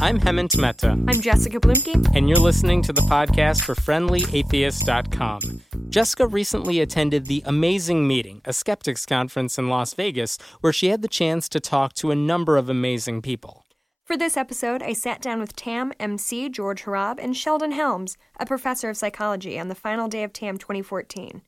I'm Hemant Mehta, I'm Jessica Bluemke. and you're listening to the podcast for FriendlyAtheist.com. Jessica recently attended the Amazing Meeting, a skeptics conference in Las Vegas, where she had the chance to talk to a number of amazing people. For this episode, I sat down with TAM MC George Hrab and Sheldon Helms, a professor of psychology, on the final day of TAM 2014. We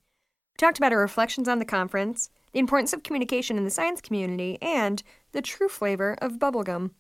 talked about our reflections on the conference, the importance of communication in the science community, and the true flavor of bubblegum.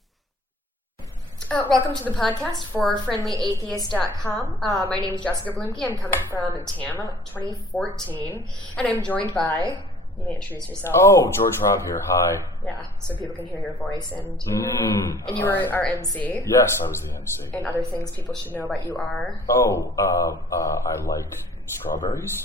Uh, welcome to the podcast for friendlyatheist.com. Uh, my name is Jessica Bluemke. I'm coming from TAM 2014, and I'm joined by. You may introduce yourself. Oh, George Hrab here. Hi. Yeah, so people can hear your voice and you. Mm, And you were our MC. Yes, I was the MC. And other things people should know about you are. Oh, uh, uh, I like strawberries.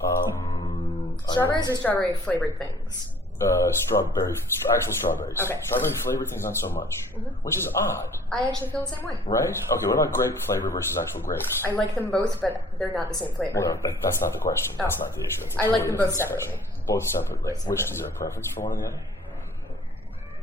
Um, I Strawberries or strawberry flavored things? Uh, strawberry, st- actual strawberries. Okay. Strawberry flavored things, not so much, which is odd, I actually feel the same way. right? Okay, what about grape flavor versus actual grapes? I like them both, but they're not the same flavor. Well, that, that's not the question. That's Oh. not the issue. I like them both separately. Both separately. Which is there a preference for one or the other?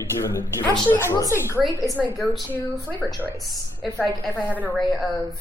Given the given Actually, I will say grape is my go-to flavor choice. If I if I have an array of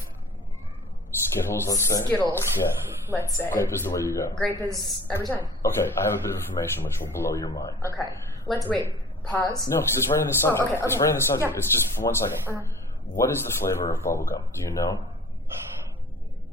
Skittles, let's say. Skittles, Yeah, let's say, grape is the way you go. grape is every time. Okay, I have a bit of information which will blow your mind. Okay, let's wait. Pause. No, because it's right in the subject. okay, okay. It's right in the subject. Yeah. It's just for one second. Uh-huh. What is the flavor of bubblegum? Do you know?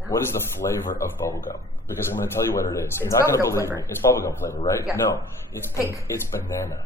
What is the flavor of bubblegum? Because I'm going to tell you what it is. It's You're not going to believe flavor. me. It's bubblegum flavor, right? Yeah. No, it's Pink. It's banana.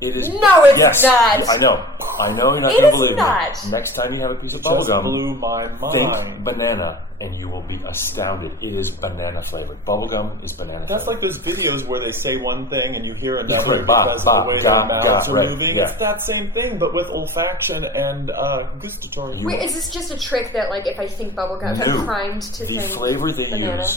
It is. No, it's yes, not. I know. I know you're not It going to is believe not. me. Next time you have a piece of Just bubblegum, blew my think mind. banana, and you will be astounded. It is banana flavored. Bubblegum is banana. That's flavored. like those videos where they say one thing and you hear another right, ba, because ba, of the way ga, their mouths ga, are right, moving. yeah. It's that same thing, but with olfaction and uh, gustatory. Wait, is this just a trick that, like, if I think bubblegum, No. I'm primed to the think flavor they banana? use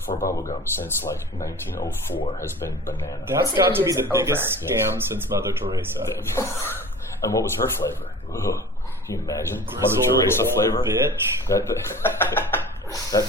for bubblegum since like 1904 has been banana. That's This got to be interview's the biggest over. scam since Mother Teresa. and what was her flavor? Ugh. Can you imagine? Mother Teresa flavor? bitch. That, that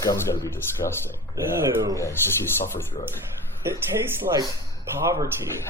gum's got to be disgusting. Yeah. Ew. Yeah, it's just you suffer through it. It tastes like poverty.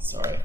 Sorry.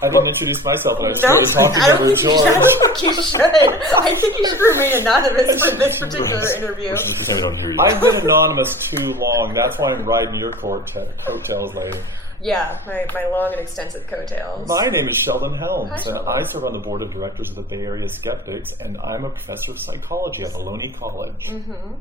I didn't introduce myself, and I was No, still talking I don't over think you should. I George. don't think you should. I think you should remain anonymous for this particular interview. Just pretend we don't hear you. I've been anonymous too long. That's why I'm riding your coat coattails, lady. Yeah, my, my long and extensive coattails. My name is Sheldon Helms, Hi, and Sheldon. I serve on the board of directors of the Bay Area Skeptics, and I'm a professor of psychology at Ohlone College. Mm-hmm.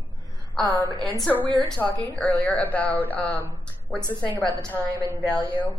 Um, and so we were talking earlier about um, what's the thing about the time and value.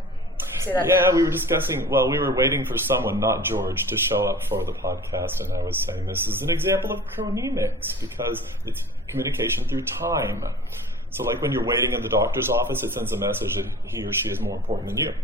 Say that. Yeah, we were discussing. Well, we were waiting for someone, not George, to show up for the podcast, and I was saying this is an example of chronemics because it's communication through time. So, like when you're waiting in the doctor's office, it sends a message that he or she is more important than you.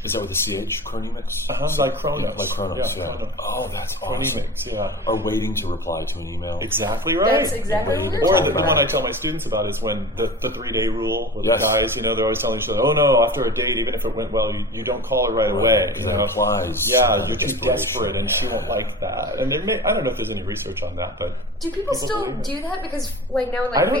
Is that with the CH? Chronemics? Uh-huh, like Chronos. Like Chronos, yeah. Chronos. Oh, that's awesome. Chronemics, yeah. Are waiting to reply to an email. Exactly right. That's exactly what we were Or the, the one I tell my students about is when the, the three day rule with Yes. the guys, you know, they're always telling each other, oh no, after a date, even if it went well, you, you don't call her right, away. Because that implies Yeah, uh, you're too desperate and she won't like that. And there may, I don't know if there's any research on that, but Do people still believe it. do that? Because like now, like I don't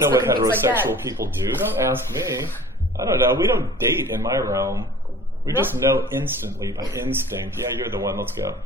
know what and things like heterosexual people do. Don't ask me. I don't know. We don't date in my realm. We No? just know instantly by instinct. Yeah, you're the one. Let's go.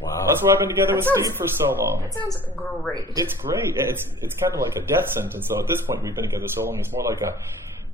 Wow. That's why I've been together with sounds- Steve for so long. That sounds great. It's great. It's it's kind of like a death sentence. So at this point, we've been together so long. It's more like a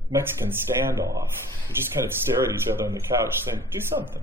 Mexican standoff. We just kind of stare at each other on the couch, saying, "Do something."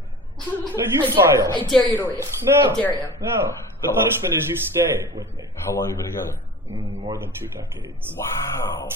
No, you I file. dare, I dare you to leave. no, I dare you. No, the How long? punishment is you stay with me. How long have you been together? Mm, more than two decades. Wow.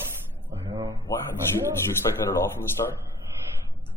I know. Wow. Did you, did you expect that at all from the start?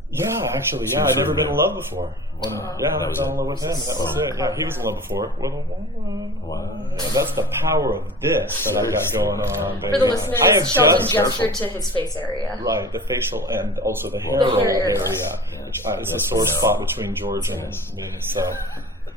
Yeah, actually, yeah. I'd never been in love before. When, yeah, That I was fell in love with him. That was it. Yeah, he was in love before. With a woman. Wow. Yeah, that's the power of this that I've got going on. Baby. For the listeners, I have Sheldon just- gestured to his face area. Right, the facial and also the hair The hair area, area. which uh, is a Yes, sore yes. spot between George and me. So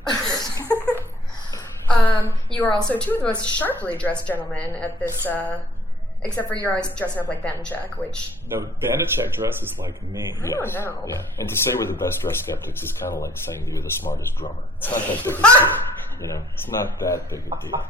Um, you are also two of the most sharply dressed gentlemen at this. Uh, except for you're always dressing up like Banachek, which no, Banachek dresses like me. I don't know. Yeah. And to say we're the best dressed skeptics is kind of like saying that you're the smartest drummer. It's not that big a deal. You know, it's not that big a deal.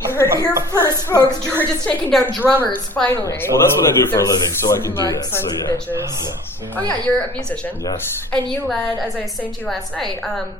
You heard it here first, folks. George is taking down drummers, finally. Well, that's what I do for a living, so I can do that. sons So yeah. bitches. Yes. Oh, yeah, you're a musician. Yes. And you led, as I was saying to you last night, um,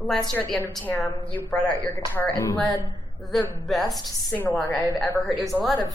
last year at the end of TAM, you brought out your guitar and Mm. led the best sing along I've ever heard. It was a lot of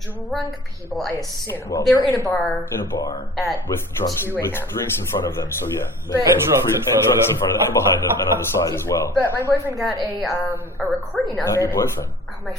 drunk people, I assume. Well, they were in a bar. In a bar At with drunks 2 with drinks in front of them. So yeah, But- they- And drunks in front of drunks them. in front of them, and behind them, and on the side as well. But my boyfriend got a um, a recording of Not it. your and- boyfriend. oh, my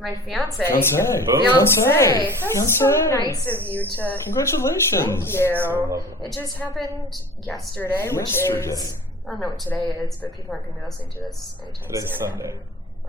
my fiance. Fiance. Boom. Fiance. Fiance. That's so nice of you to. Congratulations. Thank you. So it just happened yesterday, which is I don't know what today is, but people aren't going to be listening to this anytime Today's soon. Sunday.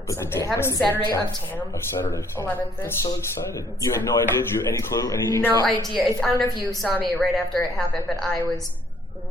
On But the Sunday, day- having what's the date? Saturday of Tenth? Tam. Of Saturday of Tam. 11th-ish. That's so excited. It's you had no idea? Did you any clue? Any No inkling? idea. If, I don't know if you saw me right after it happened, but I was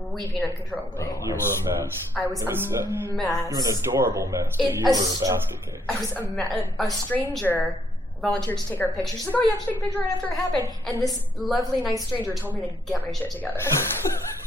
weeping uncontrollably. Oh, You were a mess. I was It a was, uh, mess. You were an adorable mess, but It- you a were str- a basket case. I was a, ma- a stranger volunteered to take our picture. She's like, "Oh, you have to take a picture right after it happened." And this lovely, nice stranger told me to get my shit together.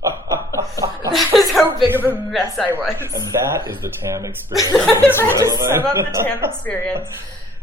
that is how big of a mess I was. And that is the TAM experience. Just sum up the TAM experience.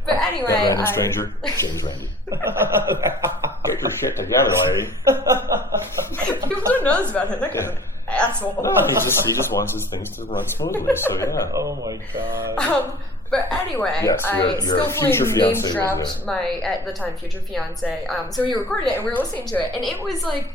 But anyway, That random I- stranger, James Randi. Get your shit together, lady. people don't know this about him. That guy's an asshole. No, he just he just wants his things to run smoothly. So yeah. Oh my god. Um, but anyway, Yes, your- I skillfully name dropped my at the time future fiance. Um, so we recorded it and we were listening to it, and it was like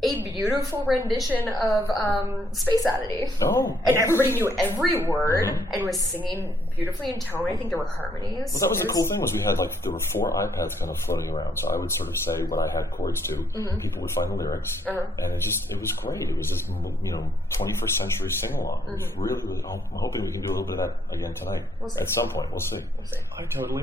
a beautiful rendition of um, Space Oddity. Oh. And everybody knew every word Mm-hmm. and was singing beautifully in tone. I think there were harmonies. Well, that was It the cool thing was we had like there were four iPads kind of floating around. So I would sort of say what I had chords to. People would find the lyrics, Uh-huh. and it just it was great. It was this you know 21st century sing along. It was really, really. I'm hoping we can do a little bit of that again tonight We'll see. at some point. We'll see. We'll see. I totally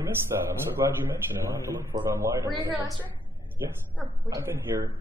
missed that. I'm so glad you mentioned it. I'll have to look for it online. Were you here last year? Yes. No, we did. I've been here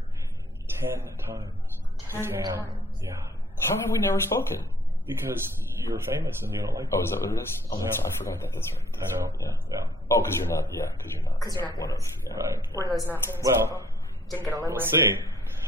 ten times. Ten Yeah. times. Yeah. How have we never spoken? Because you're famous and you don't like Oh, is that what it is? Oh, that's, Yeah. I forgot that. That's right. I know. right. Yeah. Yeah. Oh, because you're not. Yeah, because you're not. Because you're not one of. Yeah. Right. One of those not famous Well, people. Didn't get a We'll see.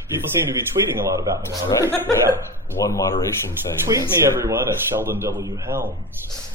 People seem to be tweeting a lot about me now, Right. right? yeah. One moderation thing. Tweet me, it. everyone, at Sheldon W. Helms.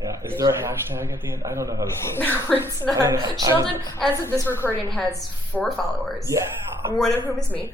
Yeah. Is there a hashtag at the end? I don't know how to say it. No, it's don't Sheldon, as of this recording, has four followers. Yeah. One of whom is me,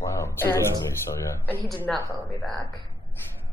Wow. Two And- days of me. So yeah. and he did not follow me back,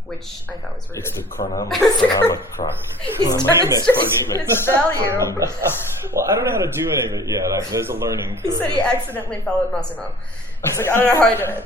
which I thought was rude. It's the chronomic. It's the chronomic croc. He's Chronemic, demonstrating chronemic. its value. Well, I don't know how to do any of it yet. I, there's a learning curve. He said he accidentally followed Massimo. He's like, I don't know how I did it.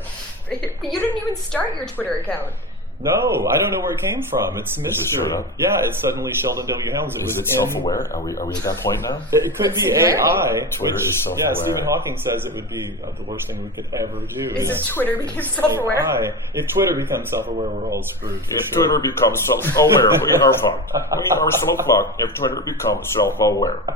But you didn't even start your Twitter account. No, I don't know where it came from. It's mystery. showed up? Yeah, it's suddenly Sheldon W. Helms. It Is was it self-aware? Are we? Are we at that point now? It could be Singularity. AI. Twitter which- is Yeah, self-aware. Yeah, Stephen Hawking says it would be uh, the worst thing we could ever do. Is if Twitter became self-aware? AI. If Twitter becomes self-aware, we're all screwed. If sure. becomes self-aware, we are fucked. We are so fucked if Twitter becomes self-aware.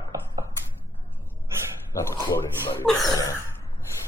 Not to quote anybody. But, you know.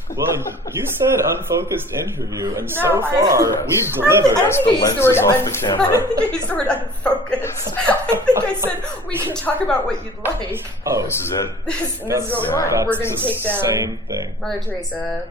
Well, you said unfocused interview, and so No, I- far we've I don't delivered. think, I don't think I the used the word lenses off un- the camera. I don't think I used the word unfocused. I think I said we can talk about what you'd like. oh, This is it. This, this is what we yeah, want. We're going to take down same thing. Mother Teresa,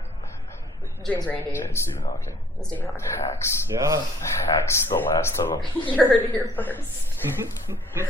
James Randi, And Stephen Hawking. and Stephen Hawking. Hacks. Yeah. Hacks, the last of them. You heard it here first.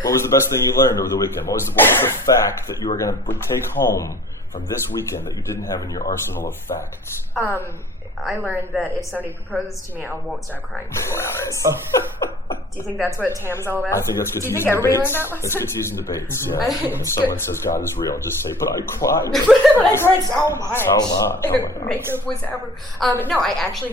What was the best thing you learned over the weekend? What was the, what was the fact that you were going to take home from this weekend that you didn't have in your arsenal of facts? Um, I learned that if somebody proposes to me, I won't stop crying for four hours. Do you think that's what Tam's all about? I think that's good Do you think everybody debates. learned that That's lesson? good to use in debates. Yeah. When someone good. says God is real, just say, "But I cried." but I cried so much. So much. Oh. Makeup was ever. Um, no, I actually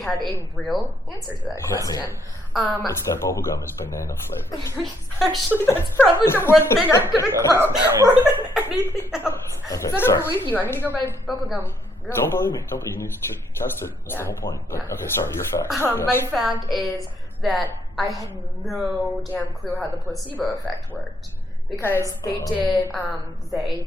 had a real answer to that question. Um, it's that bubblegum is banana flavored. actually, that's probably the one thing I'm going to quote more than anything else. Okay, I don't believe you. I'm going to go by bubblegum. Girl. Don't believe me. Don't. You need to ch- test it. That's Yeah. the whole point. But, Yeah. Okay, sorry. Your fact. Um, Yes. My fact is that I had no damn clue how the placebo effect worked because they did um, they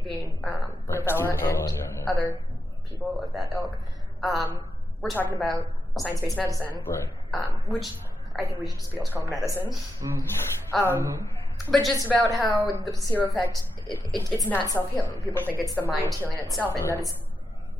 being um, Novella Novella, and yeah, yeah. other people of that ilk. Um, we're talking about science-based medicine, Right. um, which I think we should just be able to call it medicine. Mm-hmm. Um, But just about how the placebo effect, it, it, it's not self-healing. People think it's the mind healing itself, and that is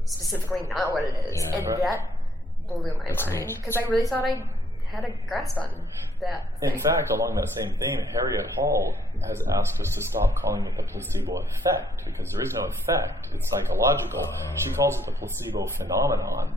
specifically not what it is. Yeah, and right. that blew my That's mind because I really thought I had a grasp on that. In thing. fact, along that same theme, Harriet Hall has asked us to stop calling it the placebo effect because there is no effect. It's psychological. She calls it the placebo phenomenon.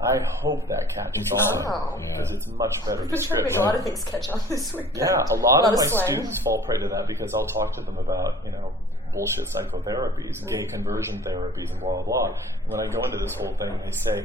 I hope that catches on Oh. because it's much better I've been trying to make a lot of things catch on this week. Yeah, a lot, A lot of of my slang. students fall prey to that because I'll talk to them about, you know, bullshit psychotherapies, Mm. gay conversion therapies, and blah, blah, blah. And when I go into this whole thing, they say,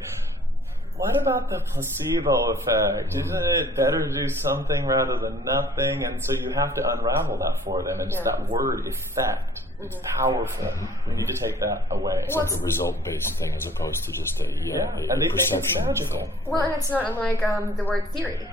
what about the placebo effect? Isn't it better to do something rather than nothing? And so you have to unravel that for them. And it's Yeah. that word effect. It's mm-hmm. powerful. We need to take that away. It's like a result based thing as opposed to just a, yeah, yeah, a, and they a think it's magical. Well, and it's not unlike um, the word theory.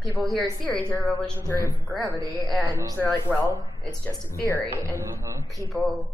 People hear theory, theory of evolution, theory of mm-hmm. gravity, and mm-hmm. they're like, well, it's just a theory. And people,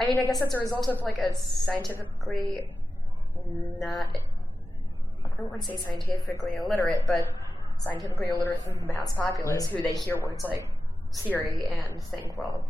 I mean, I guess it's a result of like a scientifically not, I don't want to say scientifically illiterate, but scientifically illiterate mass populace mm-hmm. who they hear words like theory and think, well,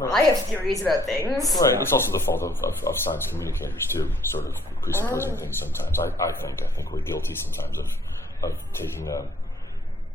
I have theories about things. Right. It's also the fault of, of, of science communicators too, sort of presupposing ah. things sometimes. I, I think I think we're guilty sometimes of of taking a.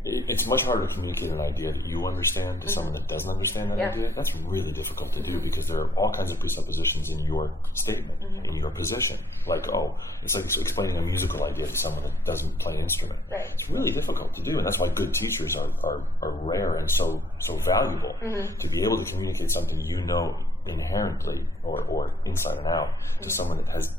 it- It's much harder to communicate an idea that you understand to someone mm-hmm. that doesn't understand that Yeah. idea. That's really difficult to do mm-hmm. because there are all kinds of presuppositions in your statement, mm-hmm. in your position. Like, oh, it's like explaining a musical idea to someone that doesn't play an instrument. Right. It's really difficult to do, and that's why good teachers are, are, are rare and so so valuable to be able to communicate something you know inherently or, or inside and out to someone that has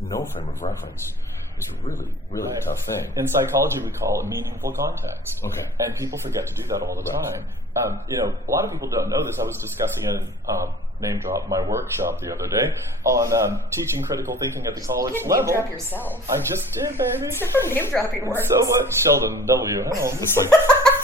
no frame of reference. It's a really, really Right. tough thing. In psychology, we call it meaningful context. Okay. And people forget to do that all the time. Um, you know, a lot of people don't know this. I was discussing in um, name drop my workshop the other day on um, teaching critical thinking at the college You can't level. name drop yourself. I just did, baby. name dropping works. so what? Sheldon W. Helms. It's like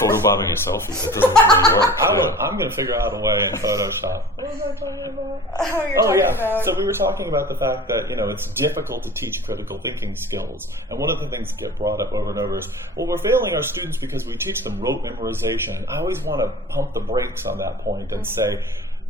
photobombing a selfie. It doesn't really work. I Yeah. will, I'm going to figure out a way in Photoshop. What was I talking about? Oh, you're Oh talking yeah. about. So we were talking about the fact that you know it's difficult to teach critical thinking skills, and one of the things that get brought up over and over is, well, we're failing our students because we teach them rote memorization. I always want to pump the brakes on that point and mm-hmm. say,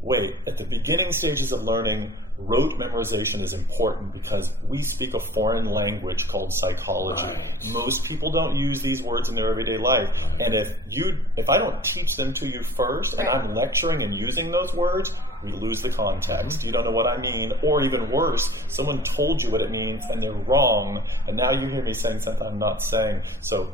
wait, at the beginning stages of learning, rote memorization is important because we speak a foreign language called psychology. Right. Most people don't use these words in their everyday life, and if you, if I don't teach them to you first, and I'm lecturing and using those words, we lose the context. Mm-hmm. You don't know what I mean, or even worse, someone told you what it means and they're wrong, and now you hear me saying something I'm not saying. So,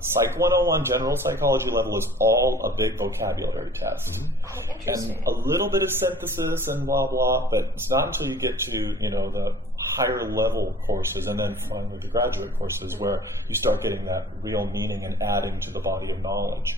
Psych 101 general psychology level is all a big vocabulary test. Mm-hmm. oh, interesting. And a little bit of synthesis and blah blah, but it's not until you get to, you know, the higher level courses and then finally the graduate courses where you start getting that real meaning and adding to the body of knowledge.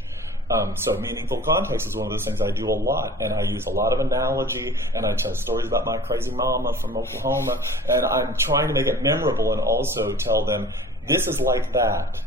Um, so meaningful context is one of those things I do a lot, and I use a lot of analogy, and I tell stories about my crazy mama from Oklahoma, and I'm trying to make it memorable and also tell them this is like that.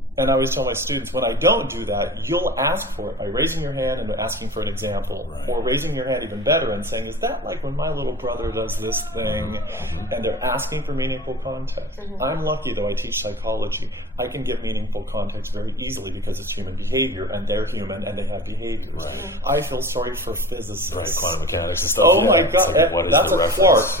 And I always tell my students when I don't do that, you'll ask for it by raising your hand and asking for an example, Right. or raising your hand even better and saying, "Is that like when my little brother does this thing?" Mm-hmm. And they're asking for meaningful context. Mm-hmm. I'm lucky though. I teach psychology. I can give meaningful context very easily because it's human behavior, and they're human and they have behaviors. Right. I feel sorry for physicists. Right, quantum mechanics and stuff. Oh yeah. my god, like, that- what is that's the a reference? quark.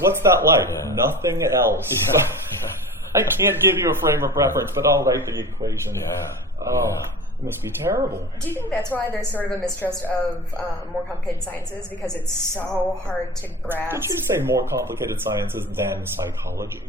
What's that like? Yeah. Nothing else. I can't give you a frame of reference, but I'll write the equation. Yeah. Oh, Yeah. it must be terrible. Do you think that's why there's sort of a mistrust of um, more complicated sciences because it's so hard to grasp? Did grasp? you say more complicated sciences than psychology?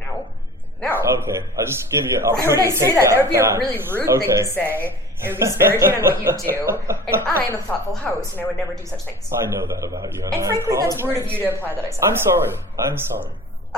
No, no. Okay, I just give you. Why would I say that? That would be a really rude thing to say. It would be disparaging on what you do. And I am a thoughtful host, and I would never do such things. I know that about you, and, And frankly, that's rude of you to imply that I said I'm that. sorry. I'm sorry.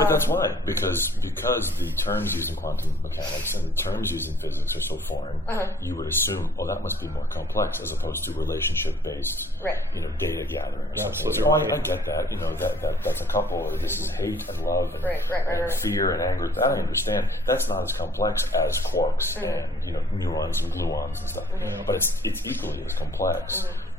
But that's why, because because the terms used in quantum mechanics and the terms used in physics are so foreign, Uh-huh. you would assume, oh, that must be more complex as opposed to relationship based, Right. you know, data gathering or Yeah, something. so oh, I, I get that, you know, that, that that's a couple, or this is hate and love and, Right, right, right, and right. fear and anger. That I understand. That's not as complex as quarks Mm-hmm. and you know neurons and gluons and stuff. But it's it's equally as complex. Mm-hmm.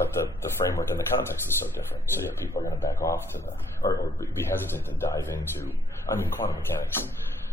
But the, the framework and the context is so different. So yeah, people are going to back off to the or, or be hesitant to dive into. I mean, quantum mechanics.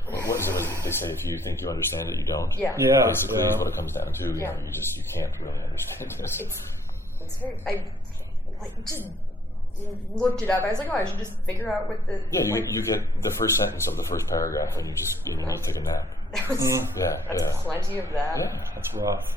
What what is it? What is they say if you think you understand it, you don't. Yeah. Yeah, Basically, yeah. is what it comes down to. You Yeah. know, you just you can't really understand it. It's it's very I like just looked it up. I was like, oh, I should just figure out what the Yeah, you, like, you get the first sentence of the first paragraph, and you just you know you take a nap. that was mm. Yeah, that's yeah, plenty of that. yeah. That's rough.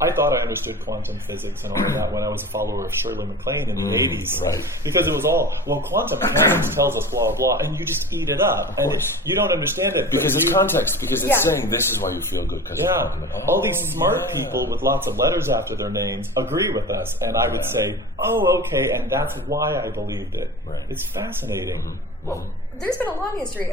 I thought I understood quantum physics and all of that when I was a follower of Shirley MacLaine in the eighties, Mm, right. Because it was all well, quantum mechanics tells us blah blah, and you just eat it up, and it, you don't understand it Because it's you- context. Because it's Yeah. saying this is why you feel good. Because Yeah, it's all these smart yeah. people with lots of letters after their names agree with us, and I would say, "Oh, okay," and that's why I believed it. Right. It's fascinating. Well, There's been a long history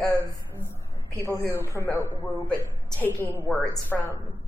of people who promote woo, but taking words from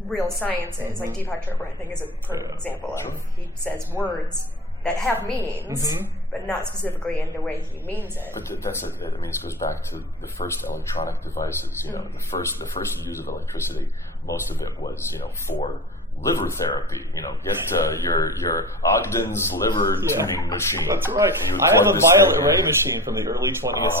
real sciences. Like Deepak Chopra, I think, is a perfect Yeah, example of sure. he says words that have meanings, Mhm. but not specifically in the way he means it. But th- that's it. I mean, this goes back to the first electronic devices. You know, Mm-hmm. the first the first use of electricity. Most of it was you know for liver therapy. You know, get uh, your your Ogden's liver Yeah. tuning machine. That's right. And you would I have a violet thing array machine from the early 20th Oh,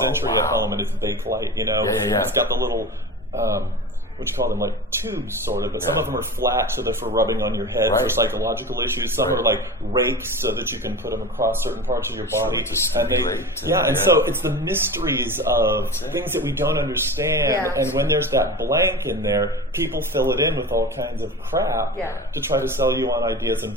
century at home, and it's a bakelite. You know, Yeah, yeah, yeah. it's got the little. Um, what you call them, like tubes, sort of, but some of them are flat, so they're for rubbing on your head for psychological issues. Some Right. are like rakes, so that you can put them across certain parts of your Sure, body. to and they, stimulate yeah, and yeah. so uh, it's the mysteries of things that we don't understand. Yeah. And when there's that blank in there, people fill it in with all kinds of crap Yeah. to try to sell you on ideas and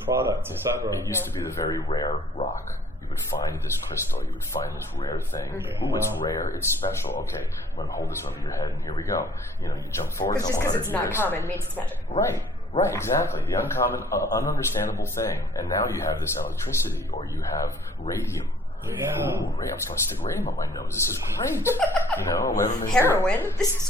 products, etc. It used to be the very rare rock. You would find this crystal. You would find this rare thing. Ooh, it's rare. It's special. Okay, I'm going to hold this over your head, and here we go. You know, you jump forward. Because just because because it's not common means it's magic. Right, right, exactly. The uncommon, uh, ununderstandable thing. And now you have this electricity, or you have radium. Yeah. Ooh, ra- I'm just going to stick radium up my nose. This is great. you know, or whatever. they do. Heroin. This is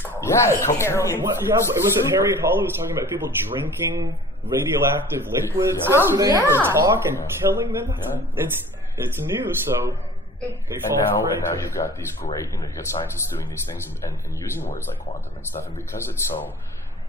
great. Yeah, cocaine. heroin. What, yeah, was it Harriet Hall who was talking about people drinking radioactive liquids Yeah. Oh, yesterday yeah. and talk and killing them? That's Yeah. It's it's new, so they And now, prey and now you've got these great, you know, you've got scientists doing these things and, and, and using words like quantum and stuff, and because it's so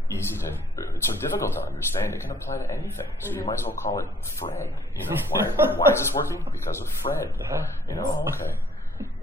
easy to, it's so difficult to understand, it can apply to anything. So Mm-hmm. you might as well call it Fred. You know, why, why is this working? Because of Fred. Uh-huh. You know,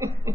okay.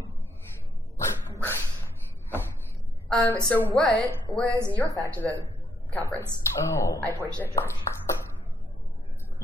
Um, so what was your fact of the conference? Oh, I pointed at George.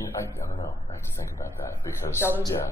You know, I, I don't know. I have to think about that because Sheldon, too? yeah,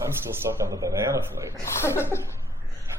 I'm still stuck on the banana flavor.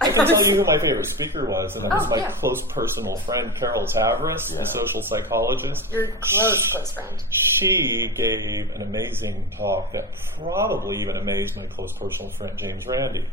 I can tell you who my favorite speaker was, and it was Oh, my yeah. close personal friend, Carol Tavris, Yeah. the social psychologist. Your close, close friend. She gave an amazing talk that probably even amazed my close personal friend, James Randi.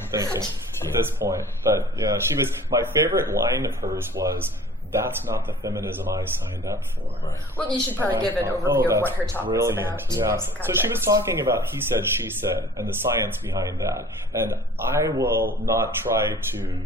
I'm thinking at this point. But yeah, she was, my favorite line of hers was, that's not the feminism I signed up for. right. Well, you should probably give an Oh, overview of what her talk brilliant. was about. to Yeah. give some So she was talking about he said, she said, and the science behind that. And I will not try to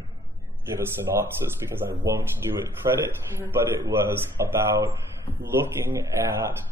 give a synopsis because I won't do it credit, Mm-hmm. but it was about looking at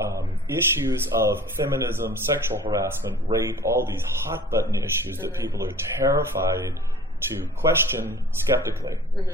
um, issues of feminism, sexual harassment, rape, all these hot button issues that Mm-hmm. people are terrified to question skeptically Mm-hmm.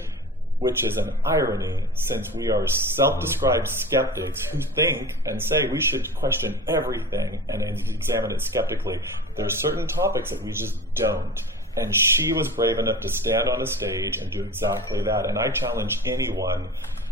Which is an irony since we are self described skeptics who think and say we should question everything and examine it skeptically. There are certain topics that we just don't. And she was brave enough to stand on a stage and do exactly that. And I challenge anyone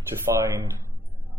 to find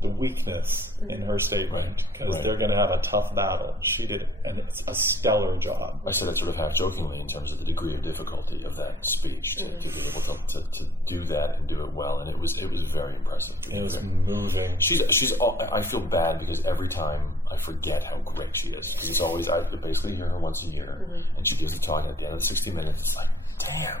the weakness in mm-hmm. her statement because Right. they're going to have a tough battle. She did and it's a stellar job. I said that sort of half jokingly in terms of the degree of difficulty of that speech to, to be able to, to, to do that and do it well, and it was it was very impressive. It was moving. She's she's. all- I feel bad because every time I forget how great she is. Because it's always I basically hear her once a year, mm-hmm. and she gives a talk. And at the end of the sixty minutes, it's like, damn,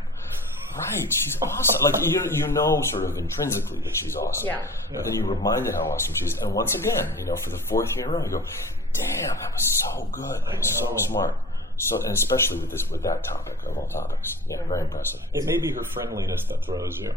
right? She's awesome. like you you know sort of intrinsically that she's awesome. Yeah. But then you're reminded how awesome she is, and once again, you know, for the fourth year in a row, you go, damn, that was so good. That was so smart. So and especially with this with that topic of all topics, yeah, very impressive. It may be her friendliness that throws you.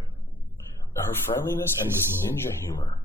Her friendliness and this ninja humor.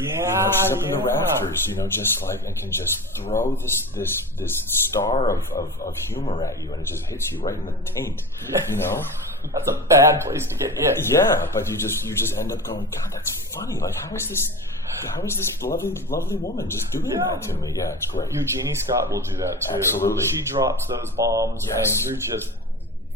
You Yeah, know, she's up in the rafters, you know, just like and can just throw this this this star of, of, of humor at you, and it just hits you right in the taint. You know, That's a bad place to get hit. yeah. But you just you just end up going, God, that's funny. Like, how is this? How is this lovely lovely woman just doing that to me? Yeah, it's great. Eugenie Scott will do that too. Absolutely. She drops those bombs, Yes. and you're just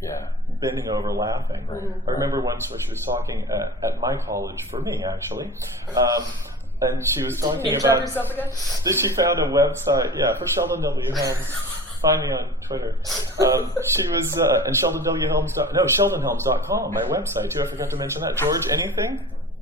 yeah, bending over laughing. I remember once when she was talking at, at my college, for me actually, um, and she was talking Name drop about yourself again. that she found a website. Yeah, for Sheldon W. Helms. Find me on Twitter. Um, she was uh, and Sheldon W. Helms. Dot, no, SheldonHelms.com, my website too. I forgot to mention that. George, anything?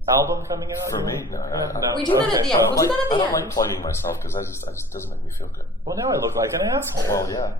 Album coming out For me, no, I- I- no. We do that at the end. well, We'll do that at I the don't end. like plugging myself because I just, I just doesn't make me feel good. Well, now I look like an asshole. Well, yeah.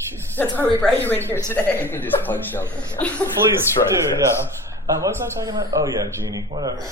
Jesus. That's why we brought you in here today. You can just plug Sheldon. Yeah. Please right, do, yes. yeah. Um, what was I talking about? Oh yeah, Jeannie. Whatever.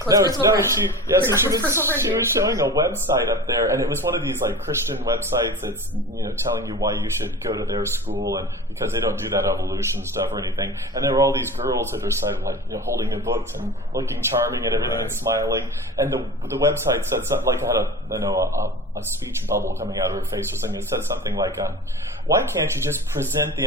Close no, no, friend. she, yeah, so she was, she was showing a website up there, and it was one of these like Christian websites that's you know telling you why you should go to their school, and because they don't do that evolution stuff or anything. And there were all these girls that are sort of like you know holding their books and looking charming and everything and smiling. And the the website said something like had a you know a, a, a speech bubble coming out of her face or something. It said something like. Um, why can't you just present the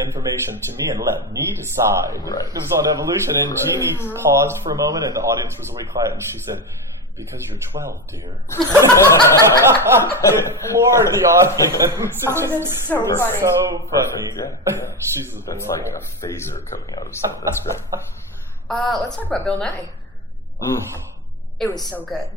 information to me and let me decide? Right. It was on evolution, and Jeannie paused for a moment, and the audience was really quiet, and she said, "Because you're 12, dear." it floored the audience. Oh, that's so funny. so funny. Yeah, yeah. She's the That's like a phaser coming out of something. That's great. Uh, let's talk about Bill Nye. Mm. It was so good.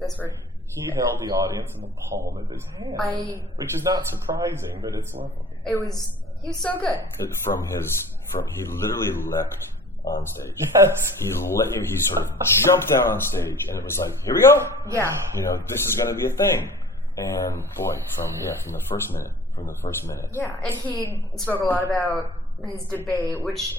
Those were He held the audience in the palm of his hand, I. which is not surprising, but it's lovely. It was. He was so good. It- from his, from he literally leapt on stage. Yes. He le- he sort of jumped out on stage, and it was like, here we go. Yeah. You know, this is going to be a thing. And boy, from yeah, from the first minute, from the first minute, Yeah, and he spoke a lot about his debate, which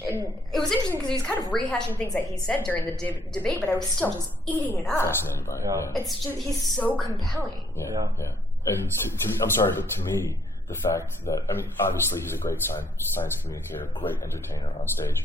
and it was interesting because he was kind of rehashing things that he said during the deb debate, but I was still just eating it up. fascinated by it. Yeah. Yeah. It's just he's so compelling. Yeah, Yeah. yeah. And to, to, I'm sorry, but to me, the fact that I mean, obviously, he's a great science, science communicator, great entertainer on stage.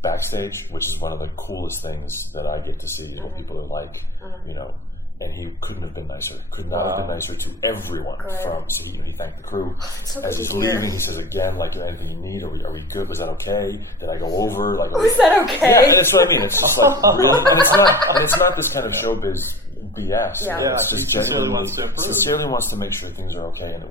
Backstage, which is one of the coolest things that I get to see, is what uh-huh. people are like. Uh-huh. You know, and he couldn't have been nicer. Could not have been nicer to everyone. Good. From so he, he thanked the crew so as he's leaving. He says again, like, anything you need? Are we, are we good? Was that okay? Did I go over? Like, Was that okay? yeah, okay? and that's what I mean. It's just like really, and it's not, and it's not this kind of showbiz BS. Yeah. Yeah, it's he just sincerely genuinely wants to improve. sincerely wants to make sure things are okay and that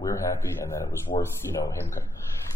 we're happy and that it was worth you know him. co-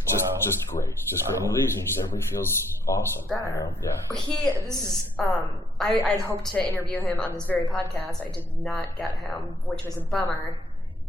Just, Wow. just great, just great. And he leaves, and just everybody feels awesome. you know? Yeah. He, this is, um, I, I'd hoped to interview him on this very podcast. I did not get him, which was a bummer.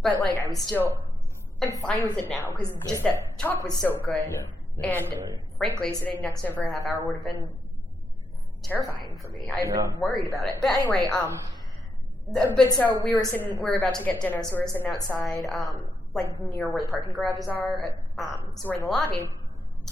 But, like, I was still, I'm fine with it now because just that talk was so good. Yeah. and great. frankly, sitting next to him for a half hour would have been terrifying for me. I've Yeah. been worried about it. But anyway, um, th- but so we were sitting, we were about to get dinner, so we were sitting outside, um, like near where the parking garages are. At, um, so we're in the lobby,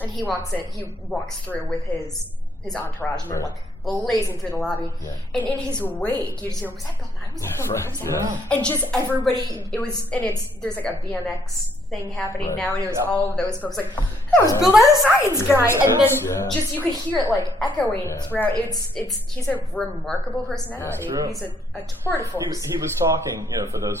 and he walks in. He walks through with his his entourage, and they're Right. like blazing through the lobby. Yeah. And in his wake, you just hear, "Was that Bill Nye? Was that Bill Nye? Was that?" yeah. And just everybody, it was, and it's there's like a BMX thing happening Right. now, and it was Yeah. all of those folks like, "That was Bill Nye the Science Guy," and then yeah. just you could hear it like echoing Yeah. throughout. It's it's he's a remarkable personality. He's a, a tour de He force. he was talking, you know, for those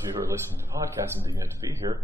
of you who are listening to podcasts and didn't get to be here,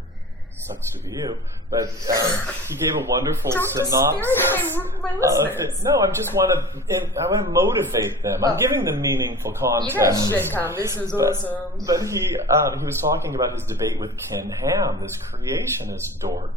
sucks to be you, but um, he gave a wonderful Don't synopsis. my, my of it. No, I just want to. I want to motivate them. I'm Oh. giving them meaningful content. you guys should come. This is awesome. But he um, he was talking about his debate with Ken Ham, this creationist dork.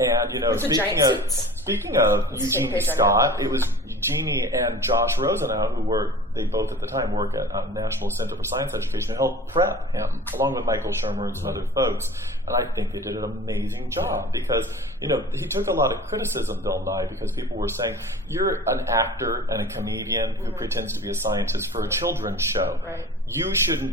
And you know, the speaking of speaking of Let's Eugenie page on Scott, it was Eugenie and Josh Rosenau who work. They both at the time work at uh, National Center for Science Education who helped prep him, along with Michael Shermer and some other folks. And I think they did an amazing job because you know he took a lot of criticism, Bill Nye, because people were saying you're an actor and a comedian who pretends to be a scientist for a children's show Right. you shouldn't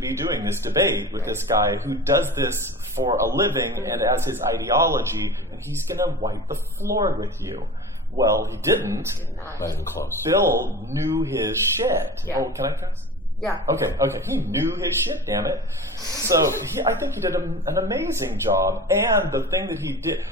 be doing this debate with this guy who does this for a living and as his ideology, and he's going to wipe the floor with you. Well, he didn't. Not- Not even close. Bill knew his shit. Yeah. Oh, can I cuss? Yeah. Okay, okay. He knew his shit, damn it. So he, I think he did a, an amazing job. And the thing that he did,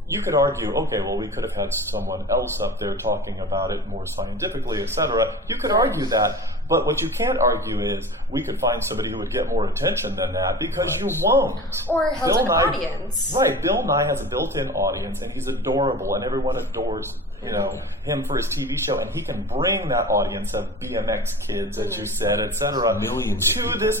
you could argue, okay, well, we could have had someone else up there talking about it more scientifically, etc. You could argue that. But what you can't argue is we could find somebody who would get more attention than that because you won't. Or held Bill an Nye- audience. Right. Bill Nye has a built-in audience, and he's adorable, and everyone adores you know him for his TV show, and he can bring that audience of BMX kids, as you said, etc., Millions to people. this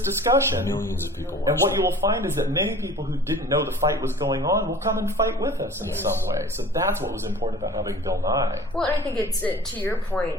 discussion. Millions of people. And what that. you will find is that many people who didn't know the fight was going on will come and fight with us in some way. So that's what was important about having Bill Nye. Well, and I think it's uh, to your point.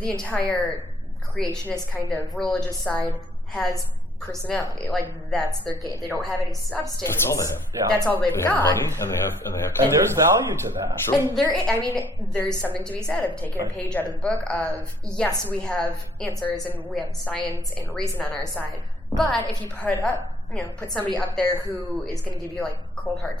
The entire creationist kind of religious side has personality. Like that's their game. They don't have any substance. That's all they have. Yeah. That's all they've They got. have money and they have and they have And there's value to that. Sure. And there, I mean, there's something to be said of taking a page out of the book of yes, we have answers and we have science and reason on our side. But if you put up, you know, put somebody up there who is going to give you like cold hard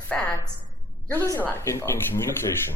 facts, you're losing a lot of in, people. in communication,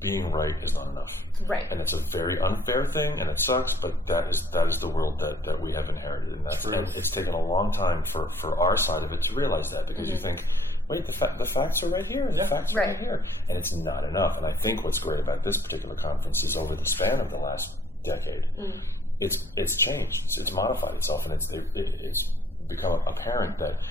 being right is not enough. right. and it's a very unfair thing, and it sucks. But that is that is the world that, that we have inherited, and that's and it's taken a long time for, for our side of it to realize that because you mm-hmm. think, wait, the fa- the facts are right here, the facts are right. Right. here, and it's not enough. And I think what's great about this particular conference is over the span of the last decade, mm. it's it's changed, it's, it's modified itself, and it's it, it's become apparent that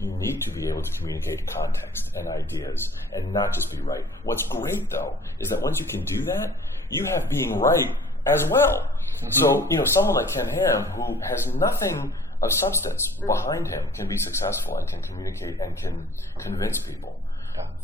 you need to be able to communicate context and ideas and not just be right. What's great though is that once you can do that, you have being right as well. Mm-hmm. So, you know, someone like Ken Ham who has nothing of substance mm-hmm. behind him can be successful and can communicate and can convince people.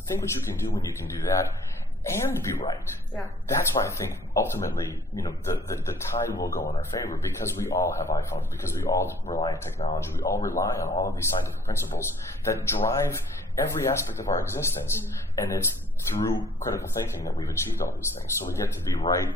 Think what you can do when you can do that and be right Yeah. that's why I think ultimately, you know, the, the, the tide will go in our favor because we all have iPhones, because we all rely on technology, we all rely on all of these scientific principles that drive every aspect of our existence. And it's through critical thinking that we've achieved all these things. So we get to be right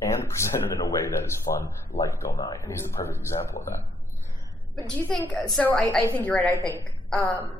and presented in a way that is fun, like Bill Nye. And he's the perfect example of that. But do you think? So I, I think you're right. I think um,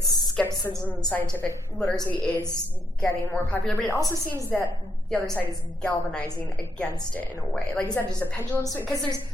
skepticism and scientific literacy is getting more popular, but it also seems that the other side is galvanizing against it in a way. Like, is that just a pendulum swing? Because there's,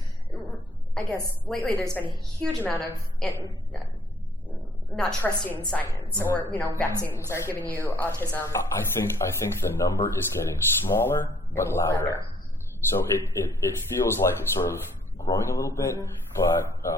I guess, lately there's been a huge amount of in, uh, not trusting science, or you know, vaccines are giving you autism. I think I think the number is getting smaller but louder. louder. So it, it, it feels like it sort of growing a little bit, Mm-hmm. but uh,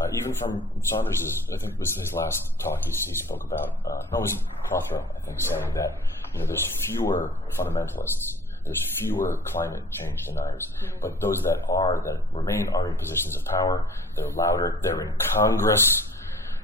uh, even from Saunders's, I think it was his last talk, he, he spoke about, uh, no, it was Prothero, I think, saying that you know there's fewer fundamentalists, there's fewer climate change deniers, Mm-hmm. but those that are that remain are in positions of power. They're louder. They're in Congress,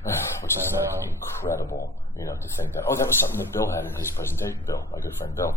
which is like know. incredible. You know, to think that oh, that was something that Bill had in his presentation. Bill, my good friend Bill,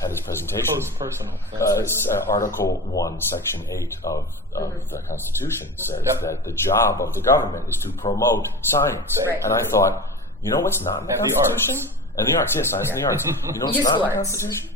had his presentation. Close personal. Uh, it's, uh, Article 1, Section 8 of, of Mm-hmm. the Constitution says Yep. that the job of the government is to promote science. Right. And I thought, you know what's not in the And the Constitution? arts. And the arts, yes, science and the arts. You know what's Useful not in the. Constitution?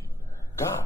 God.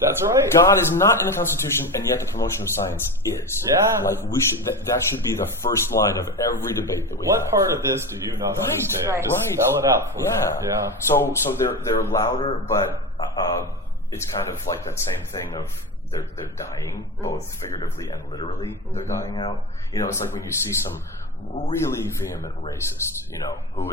That's right. God is not in the Constitution, and yet the promotion of science is. Yeah. Like, we should, that, that should be the first line of every debate that we What have. part of this do you not Right, understand? right. Just Right. spell it out for Yeah, me. Yeah. So so they're they're louder, but uh, it's kind of like that same thing of they're they're dying, both figuratively and literally. They're dying out. You know, it's like when you see some really vehement racist, you know, who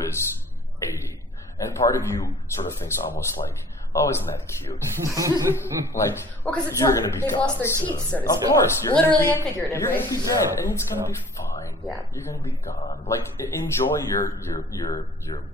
is eighty, and part of you sort of thinks almost like. Oh, isn't that cute? like, Well, because it's you're not- going to be they've gone lost their soon. teeth, so to speak. Of course, you're Literally gonna and figuratively. You're going to be dead, and it's going to Yeah. be fine. Yeah. you're going to be gone. Like, enjoy your your your your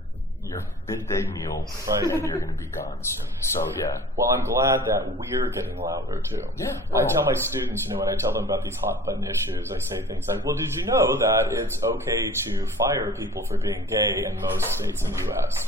your midday meal, Right. and you're going to be gone soon. So yeah, Well, I'm glad that we're getting louder too. Yeah. I Oh. tell my students, you know, when I tell them about these hot button issues, I say things like, "Well, did you know that it's okay to fire people for being gay in most states in the U.S.?"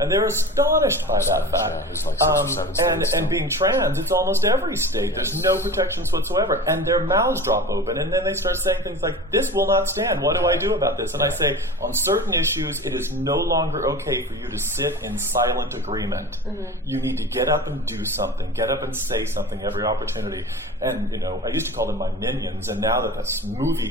And they're astonished by that fact. yeah. There's like six or Um, seven and states, and being trans, it's almost every state. There's no protections whatsoever, and their mouths drop open, and then they start saying things like, "This will not stand. What do I do about this?" And I say, on certain issues, it is no longer okay for you to sit in silent agreement. You need to get up and do something. Get up and say something every opportunity. And you know, I used to call them my minions, and now that this movie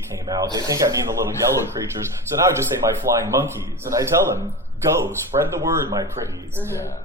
came out, they think I mean the little yellow creatures. So now I just say my flying monkeys, and I tell them. Go, spread the word, my pretties.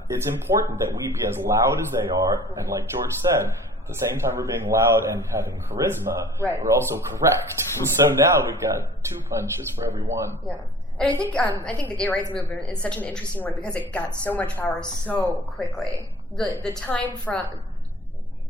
It's important that we be as loud as they are, and like George said, at the same time we're being loud and having charisma, Right. we're also correct. so now we've got two punches for every one. Yeah. And I think um, I think the gay rights movement is such an interesting one because it got so much power so quickly. The the time from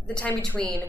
the time between,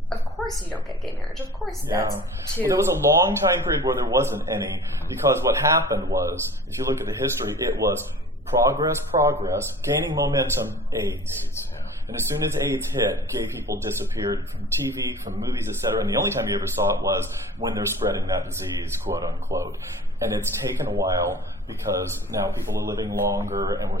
of course you don't get gay marriage. Of course that's to Well, there was a long time period where there wasn't any because what happened was, if you look at the history, it was progress, progress, gaining momentum, AIDS. And as soon as AIDS hit, gay people disappeared from TV, from movies, etc. And the only time you ever saw it was when they're spreading that disease, quote unquote. and it's taken a while because now people are living longer and we're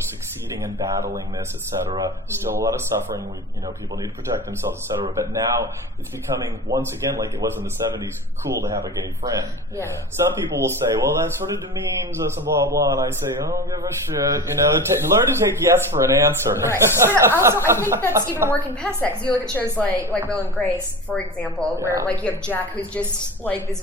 succeeding in battling this, etc. Still a lot of suffering. We, you know, people need to protect themselves, etc. But now it's becoming once again like it was in the '70s, cool to have a gay friend. Yeah. Some people will say, "Well, that sort of demeans us," and blah blah. And I say, "Oh, give a shit." You know, t- learn to take yes for an answer. Right. but also, I think that's even working past that because you look at shows like like Will and Grace, for example, where Yeah. like you have Jack, who's just like this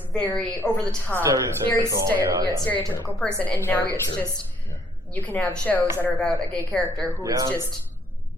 very over the top, Stereotypical, very sta- yeah, yeah, yeah, stereotypical person, and now it's Caricature. just you can have shows that are about a gay character who is Yeah. just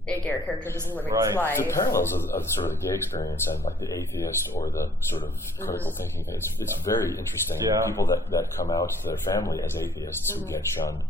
a gay character just living Right. his the parallels of, of sort of the gay experience and like the atheist or the sort of mm-hmm. critical thinking thing. It's, it's very interesting. Yeah. People that, that come out to their family as atheists who mm-hmm. get shunned.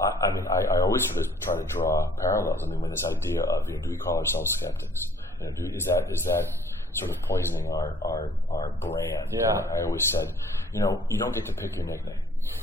I, I mean, I, I always sort of try to draw parallels. I mean, when this idea of you know, do we call ourselves skeptics? You know, do, is that is that sort of poisoning our our, our brand? Yeah. And I always said, you know, you don't get to pick your nickname.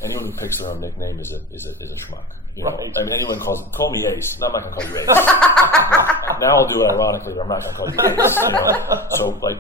Anyone who picks their own nickname is a is a is a schmuck. You know, Right. I mean, anyone calls call me Ace. No, I'm not going to call you Ace. now I'll do it ironically, but I'm not going to call you Ace. You know? So like,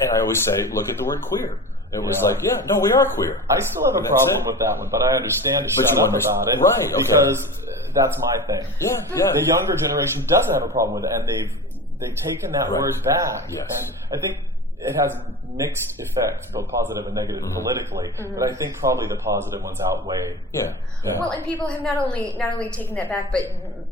and I always say, look at the word queer. It was Yeah. like, yeah, no, we are queer. I still have a problem it. with that one, but I understand to But shut up understand- about it, right, okay. Because uh, that's my thing. Yeah, yeah. The younger generation doesn't have a problem with it, and they've they've taken that Right. word back. Yes. and I think it has mixed effects, both positive and negative Mm-hmm. politically. But I think probably the positive ones outweigh. yeah, yeah. Well, and people have not only not only taken that back, but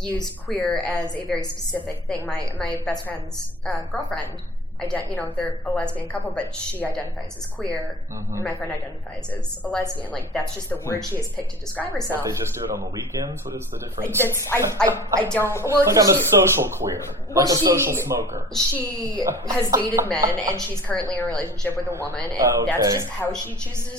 used queer as a very specific thing. My my best friend's uh, girlfriend, ident- you know, they're a lesbian couple, but she identifies as queer, and mm-hmm. my friend identifies as a lesbian. Like that's just the hmm. word she has picked to describe herself. They just do it on the weekends. What is the difference? That's I, I, I don't well like I'm a she, social queer, Well, like a she- social smoker. she has dated men and she's currently in a relationship with a woman and Oh, that's just how she chooses to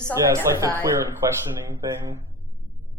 self Yeah, it's like the queer and questioning thing.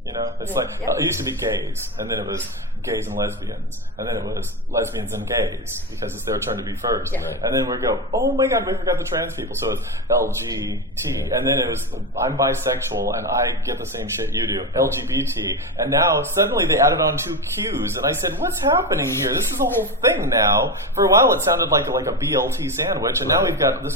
You know, it's like Yeah. it used to be gays, and then it was gays and lesbians, and then it was lesbians and gays because it's their turn to be first. Yeah. Right. And then we go, oh my god, we forgot the trans people, so it's LGBT, and then it was I'm bisexual and I get the same shit you do, LGBT, and now suddenly they added on two Qs, and I said, what's happening here? This is a whole thing now. For a while, it sounded like like a BLT sandwich, and now we've got this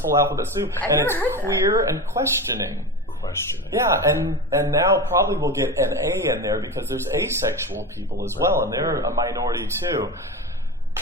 whole alphabet soup, I've and never it's heard that. queer and questioning. Questioning. Yeah, and and now probably we'll get an A in there because there's asexual people as well, and they're a minority too.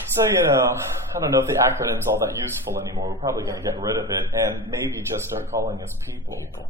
So you know, I don't know if the acronym's all that useful anymore. We're probably going to get rid of it and maybe just start calling us people. People.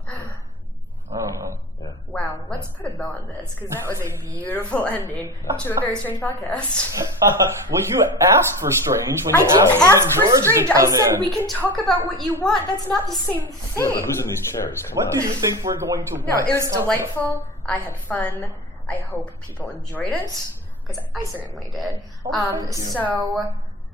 I don't. Yeah. Wow, let's put a bow on this because that was a beautiful ending to a very strange podcast. well, you asked for strange when you I didn't ask for George strange. I said in. we can talk about what you want. That's not the same Yeah, thing. who's in these chairs? Come What on. do you think we're going to? No, want it was delightful. I had fun. I hope people enjoyed it because I certainly did. Oh, um, thank you.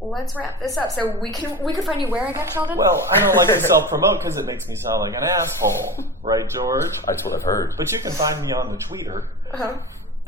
So let's wrap this up. So we can we could find you where again, Sheldon? Well, I don't like to self promote because it makes me sound like an asshole, right, George? That's what I've heard. But you can find me on the Twitter Uh-huh.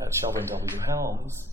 at Sheldon W. Helms.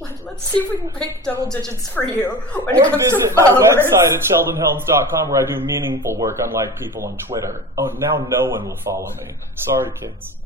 Let, us see if we can break double digits for you when it Or comes to visit my followers. website at sheldonhelms.com where I do meaningful work, unlike people on Twitter. Oh, now no one will follow me. Sorry, kids.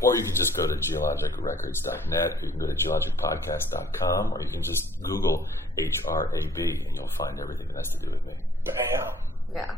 Or you can just go to geologicrecords.net, or you can go to geologicpodcast.com, or you can just Google HRAB and you'll find everything that has to do with me. Bam. Yeah.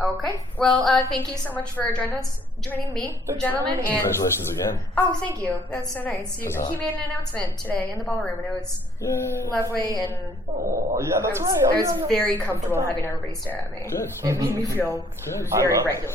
Okay. Well, uh, thank you so much for joining us, joining me, Thanks for gentlemen. having me. And Congratulations again. oh, thank you. That's so nice. You, he made an announcement today in the ballroom, and it was Yay. lovely. And Oh, yeah, I that's was, right. Oh, I was yeah, yeah. very comfortable having everybody stare at me. Good. It made me feel Good. Very regular.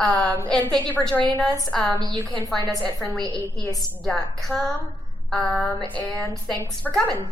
um, and thank you for joining us. Um, you can find us at friendlyatheist.com. Um, and thanks for coming.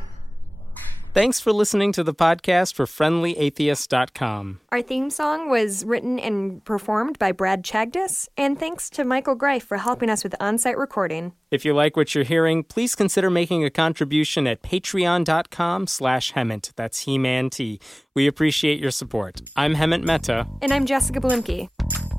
Thanks for listening to the podcast for friendlyatheist.com. Our theme song was written and performed by Brad Chagdis, and thanks to Michael Greif for helping us with on site recording. If you like what you're hearing, please consider making a contribution at patreon.com slash Hemant. That's He Man T. We appreciate your support. I'm Hemant Mehta. And I'm Jessica Bluemke.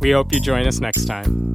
We hope you join us next time.